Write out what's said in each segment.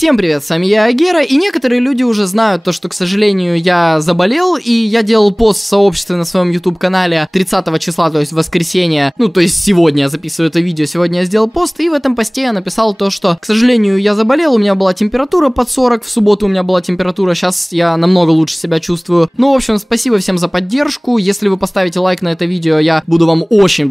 Всем привет, с вами я, Агера, и некоторые люди уже знают то, что, к сожалению, я заболел, и я делал пост в сообществе на своем YouTube-канале 30 числа, то есть воскресенье, ну, то есть сегодня я записываю это видео, сегодня я сделал пост, и в этом посте я написал то, что, к сожалению, я заболел, у меня была температура под 40, в субботу у меня была температура, сейчас я намного лучше себя чувствую. Ну, в общем, спасибо всем за поддержку, если вы поставите лайк на это видео, я буду вам очень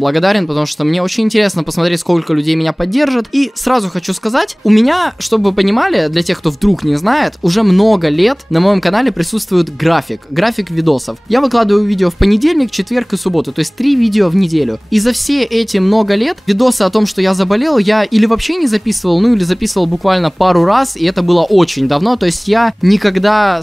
благодарен, потому что мне очень интересно посмотреть, сколько людей меня поддержит, и сразу хочу сказать, у меня, чтобы вы понимали, канале, для тех, кто вдруг не знает, уже много лет на моем канале присутствует график, график видосов. Я выкладываю видео в понедельник, четверг и субботу, то есть три видео в неделю. И за все эти много лет видосы о том, что я заболел, я или вообще не записывал, ну или записывал буквально пару раз, и это было очень давно, то есть я никогда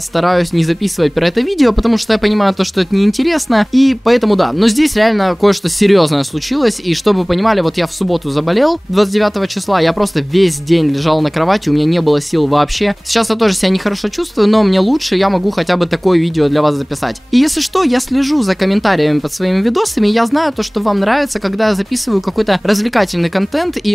стараюсь не записывать про это видео, потому что я понимаю то, что это неинтересно, и поэтому да. Но здесь реально кое-что серьезное случилось, и чтобы вы понимали, вот я в субботу заболел, 29 числа, я просто весь день лежал на кровати, у меня не было сил вообще. Сейчас я тоже себя нехорошо чувствую, но мне лучше, я могу хотя бы такое видео для вас записать. И если что, я слежу за комментариями под своими видосами, я знаю то, что вам нравится, когда я записываю какой-то развлекательный контент, и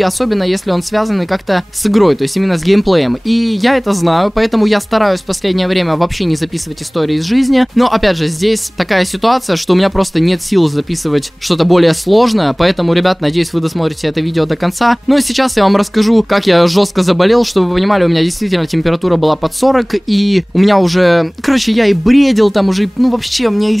особенно если он связан как-то с игрой, то есть именно с геймплеем. И я это знаю, поэтому я стараюсь в последнее время вообще не записывать истории из жизни. Но опять же, здесь такая ситуация, что у меня просто нет сил записывать что-то более сложное, поэтому, ребят, надеюсь, вы досмотрите это видео до конца. Ну и сейчас я вам расскажу, как я жестко заболел, чтобы вы понимали, у меня действительно температура была под 40, и у меня уже, короче, я и бредил там уже, ну вообще, мне и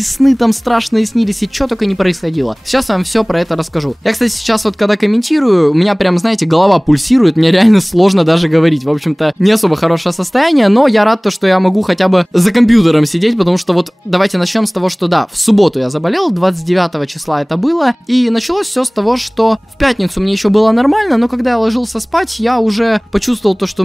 сны там страшные снились, и что только не происходило. Сейчас вам все про это расскажу. Я, кстати, сейчас вот когда комментирую, у меня прям, знаете, голова пульсирует, мне реально сложно даже говорить. В общем-то, не особо хорошее состояние, но я рад то, что я могу хотя бы за компьютером сидеть, потому что вот давайте начнем с того, что да, в субботу я заболел, 29 числа это было, и началось все с того, что в пятницу мне еще было нормально, но когда я ложился спать, я уже почувствовал то, что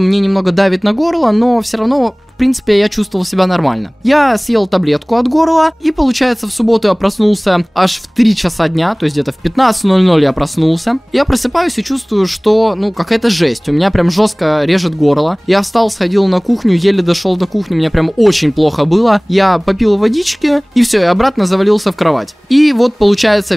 мне немного давит на горло, но все равно принципе, я чувствовал себя нормально. Я съел таблетку от горла, и получается в субботу я проснулся аж в 3 часа дня, то есть где-то в 15.00 я проснулся. Я просыпаюсь и чувствую, что, ну, какая-то жесть. У меня прям жестко режет горло. Я встал, сходил на кухню, еле дошел до кухни, мне прям очень плохо было. Я попил водички, и все, и обратно завалился в кровать. И вот, получается,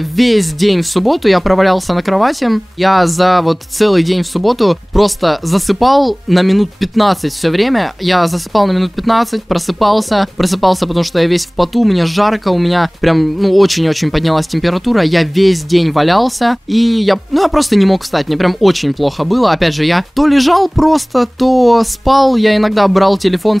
весь день в субботу я провалялся на кровати. Я за вот целый день в субботу просто засыпал на минут 15 все время. Я засыпал на минут 15, просыпался, просыпался, потому что я весь в поту, мне жарко, у меня прям, ну, очень-очень поднялась температура, я весь день валялся, и я, ну, я просто не мог встать, мне прям очень плохо было, опять же, я то лежал просто, то спал, я иногда брал телефон,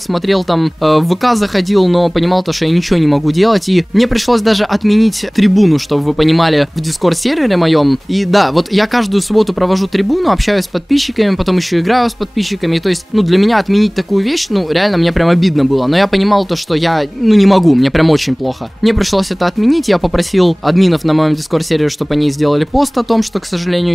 смотрел там, э, в ВК заходил, но понимал то, что я ничего не могу делать, и мне пришлось даже отменить трибуну, чтобы вы понимали, в дискорд сервере моем, и да, вот я каждую субботу провожу трибуну, общаюсь с подписчиками, потом еще играю с подписчиками, то есть, ну, для меня отменить такую вещь, ну, реально мне прям обидно было. Но я понимал то, что я, ну, не могу, мне прям очень плохо. Мне пришлось это отменить, я попросил админов на моем дискорд сервере, чтобы они сделали пост о том, что, к сожалению,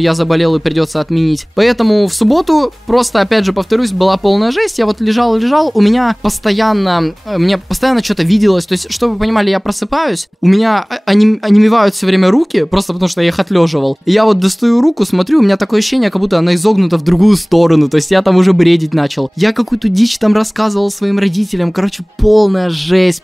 я заболел и придется отменить. Поэтому в субботу просто, опять же, повторюсь, была полная жесть. Я вот лежал и лежал, у меня постоянно, э, мне постоянно что-то виделось. То есть, чтобы вы понимали, я просыпаюсь, у меня аним, онемевают все время руки, просто потому что я их отлеживал. И я вот достаю руку, смотрю, у меня такое ощущение, как будто она изогнута в другую сторону. То есть я там уже бредить начал. Я какую-то дичь там рассказывал своим родителям. Короче, полная жесть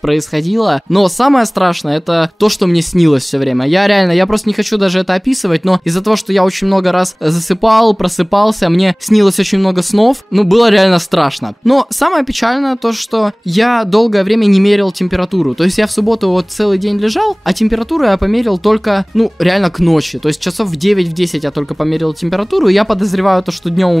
происходила. Но самое страшное это то, что мне снилось все время. Я реально, я просто не хочу даже это описывать, но из-за того, что я очень много раз засыпал, просыпался, мне снилось очень много снов, ну, было реально страшно. Но самое печальное то, что я долгое время не мерил температуру. То есть я в субботу вот целый день лежал, а температуру я померил только, ну, реально к ночи. То есть часов в 9-10 я только померил температуру. Я подозреваю то, что днем у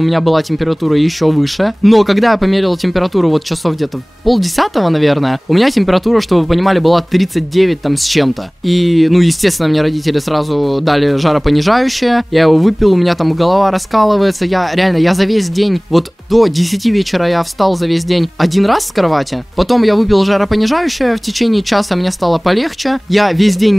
меня была температура еще выше. Но когда я померил температуру вот часов часов где-то полдесятого, наверное, у меня температура, чтобы вы понимали, была 39 там с чем-то. И, ну, естественно, мне родители сразу дали жаропонижающее. Я его выпил, у меня там голова раскалывается. Я реально, я за весь день, вот до 10 вечера я встал за весь день один раз с кровати. Потом я выпил жаропонижающее, в течение часа мне стало полегче. Я весь день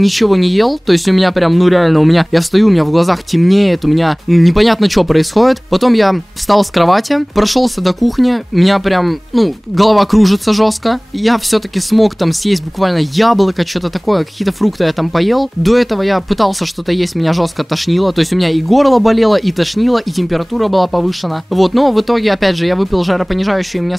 ничего не ел, то есть у меня прям, ну реально, у меня, я встаю, у меня в глазах темнеет, у меня непонятно, что происходит. Потом я встал с кровати, прошелся до кухни, меня прям, ну, голова кружится жестко. Я все-таки смог там съесть буквально яблоко, что-то такое, какие-то фрукты я там поел. До этого я пытался что-то есть, меня жестко тошнило. То есть у меня и горло болело, и тошнило, и температура была повышена. Вот, но в итоге, опять же, я выпил жаропонижающее, и мне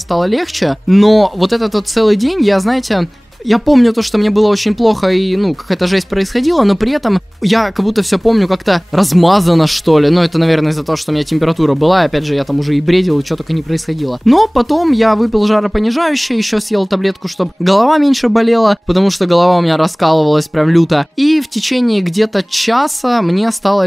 стало легче. Но вот этот вот целый день я, знаете, я помню то, что мне было очень плохо и, ну, какая-то жесть происходила, но при этом я как будто все помню как-то размазано, что ли. Ну, это, наверное, из-за того, что у меня температура была, и, опять же, я там уже и бредил, и что только не происходило. Но потом я выпил жаропонижающее, еще съел таблетку, чтобы голова меньше болела, потому что голова у меня раскалывалась прям люто. И в течение где-то часа мне стало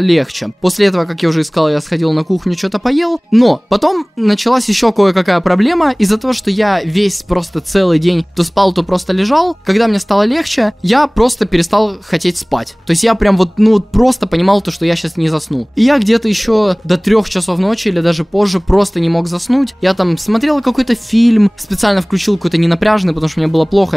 легче. После этого, как я уже искал, я сходил на кухню, что-то поел. Но потом началась еще кое-какая проблема из-за того, что я весь просто целый день то спал, то просто лежал. Когда мне стало легче, я просто перестал хотеть спать. То есть я прям вот, ну, просто понимал то, что я сейчас не засну. И я где-то еще до трех часов ночи или даже позже просто не мог заснуть. Я там смотрел какой-то фильм, специально включил какой-то ненапряженный, потому что мне было плохо.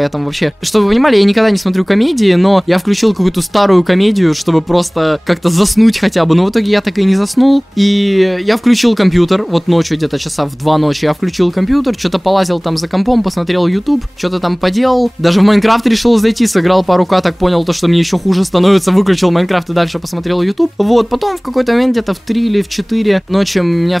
Я там вообще, чтобы вы понимали, я никогда не смотрю комедии, но я включил какую-то старую комедию, чтобы просто как-то заснуть хотя бы. Но в итоге я так и не заснул. И я включил компьютер, вот ночью где-то часа в два ночи я включил компьютер, что-то полазил там за компом, посмотрел YouTube, что-то там поделал. Даже в Майнкрафт решил зайти, сыграл пару каток, понял то, что мне еще хуже становится, выключил Майнкрафт и дальше посмотрел YouTube. Вот, потом в какой-то момент где-то в 3 или в 4 ночи меня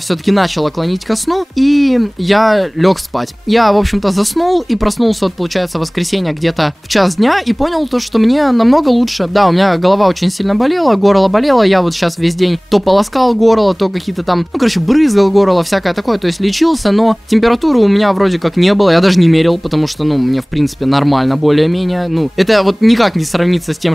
все-таки начало клонить ко сну, и я лег спать. Я, в общем-то, заснул и проснулся, вот, получается, в воскресенье где-то в час дня и понял то, что мне намного лучше. Да, у меня голова очень сильно болела, горло болело, я вот сейчас весь день то полоскал горло, то какие-то там, ну, короче, брызгал горло, всякое такое, то есть лечился, но температуры у меня вроде как не было, я даже не мерил, потому что, ну, мне, в принципе, нормально более-менее, ну, это вот никак не сравнится с тем,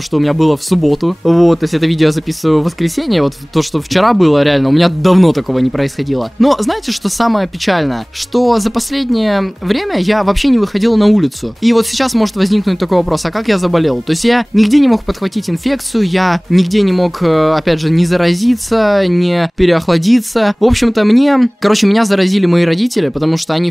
что у меня было в субботу, вот, есть это видео записываю в воскресенье, вот то, что вчера было, реально, у меня давно такого не происходило. Но знаете, что самое печальное? Что за последнее время я вообще не выходил на улицу. И вот сейчас может возникнуть такой вопрос, а как я заболел? То есть я нигде не мог подхватить инфекцию, я нигде не мог, э, опять же, не заразиться, не переохладиться. В общем-то, мне, короче, меня заразили мои родители, потому что они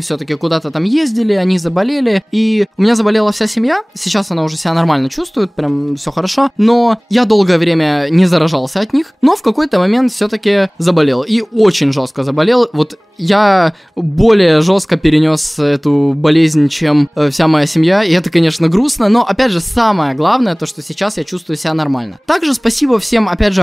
все-таки куда-то там ездили, они заболели, и у меня заболела вся семья. Сейчас она уже себя нормально чувствует, прям все хорошо. Но я долгое время не заражался от них, но в какой-то момент все-таки заболел. И очень жестко заболел. Вот я более жестко перенес эту болезнь, чем э, вся моя семья, и это, конечно, грустно, но, опять же, самое главное, то, что сейчас я чувствую себя нормально. Также спасибо всем, опять же,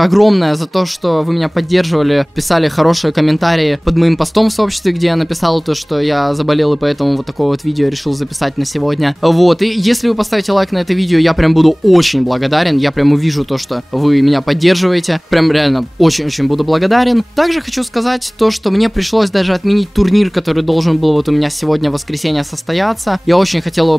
огромное за то, что вы меня поддерживали, писали хорошие комментарии под моим постом в сообществе, где я написал то, что я заболел, и поэтому вот такое вот видео решил записать на сегодня. Вот, и если вы поставите лайк на это видео, я прям буду очень благодарен, я прям увижу то, что вы меня поддерживаете, прям реально очень-очень буду благодарен. Также хочу сказать то, что мне пришлось даже отменить турнир, который должен был вот у меня сегодня в воскресенье состояться. Я очень хотел его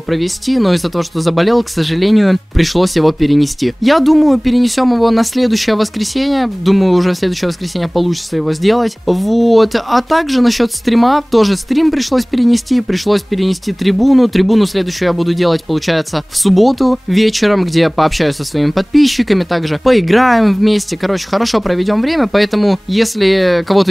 провести, но из-за того, что заболел, к сожалению, пришлось его перенести. Я думаю, перенесем его на следующее воскресенье. Думаю, уже в следующее воскресенье получится его сделать. Вот. А также насчет стрима, тоже стрим пришлось перенести, пришлось перенести трибуну. Трибуну следующую я буду делать, получается, в субботу вечером, где пообщаюсь со своими подписчиками, также поиграем вместе. Короче, хорошо проведем время, поэтому, если кого-то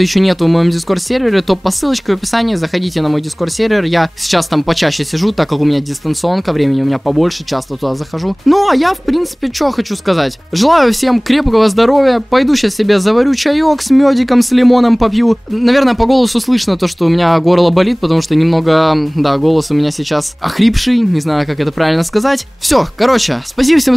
еще нету в моем дискорд сервере, то по ссылочке в описании заходите на мой дискорд сервер. Я сейчас там почаще сижу, так как у меня дистанционка, времени у меня побольше, часто туда захожу. Ну, а я, в принципе, что хочу сказать. Желаю всем крепкого здоровья. Пойду сейчас себе заварю чаек с медиком, с лимоном попью. Наверное, по голосу слышно то, что у меня горло болит, потому что немного, да, голос у меня сейчас охрипший. Не знаю, как это правильно сказать. Все, короче, спасибо всем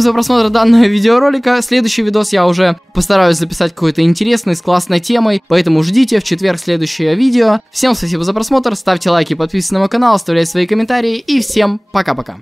за просмотр данного видеоролика. Следующий видос я уже постараюсь записать какой-то интересный, с классной темой. Поэтому ждите в четверг следующее видео. Всем спасибо за просмотр, ставьте лайки, подписывайтесь на мой канал, оставляйте свои комментарии и всем пока-пока.